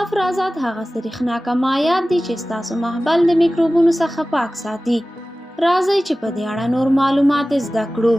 افرازات هغه سریښناکه مایعات دي چې ستاسو محبل د میکروبونو څخه پاک ساتي. راځئ چې په دې اړه نور معلومات زده کړو.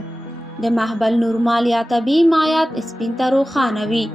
د محبل نورمال یا طبیعي مایعات سپین ته روښانه وي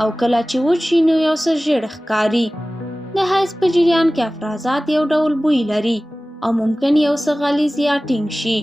او کله چې وچ نو یو څه ژیړ ښکاري. د حیض په جریان کې افرازات یو ډول بوی لري او ممکن یو څه غلیظ یا ټینګ شي.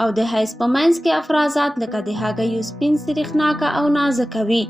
او د حیض په منځ کې افرازات لکه د هګیو سپین سریښناکه او نازکه وي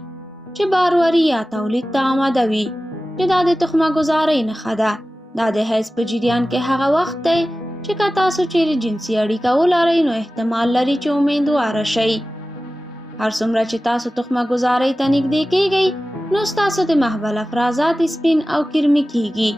چې باروری یا تولید ته آماده وي چې دا د تخمه گزارۍ نښه ده. دا د حیض په جریان کې هغه وخت دی چې که تاسو چیرې جنسي اړیکه ولرئ نو احتمال لري چې امیندواره شئ. هر څومره چې تاسو تخمه گزارۍ ته نږدې کیږئ نو ستاسو د محبل افرازات سپین او کرمي کیږي.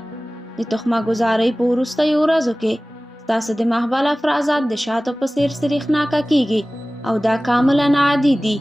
د تخمه گزارۍ په وروستیو ورځو کې ستاسو د محبل افرازات د شاتو په څیر سریښناکه کیږي او دا کاملا عادي دي.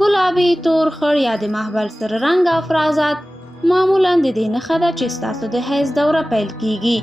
ګلابي تور خړ یا د محبل سره رنګ افرازات معمولا د دې نښه ده چې ستاسو د حیض دوره پیل کیږي.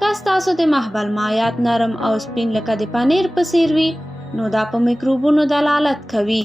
که ستاسو د محبل مایات نرم او سپین لکه د پنیر په څیر وي نو دا په میکروبونو دلالت کوي.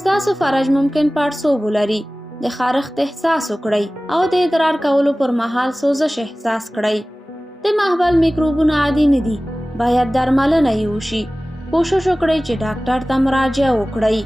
ستاسو فرج ممکن پړسوب ولري د خارښت احساس وکړئ او د ادرار کولو پر مهال سوزش احساس کړئ. د محبل میکروبونه عادي نه دي باید درملنه یې وشي. کوشش وکړئ چې ډاکټر ته مراجعه وکړئ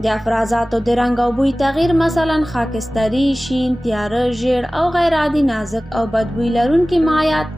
د افرازاتو د رنګ او بوی تغییر مثلا خاکستری شین تیاره ژیړ او غیر عادي نازک او بدبوی لرونکي مایعات.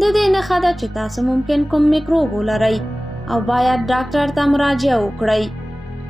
د دې نښه ده چې تاسو ممکن کوم میکروب ولرئ او باید ډاکټر ته مراجعه وکړئ.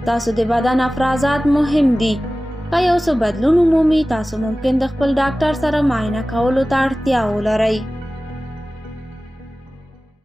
تاسو د بدن افرازات مهم دي. که یو څه بدلون ومومي تاسو ممکن د خپل ډاکټر سره معاینه کولو ته اړتیا ولرئ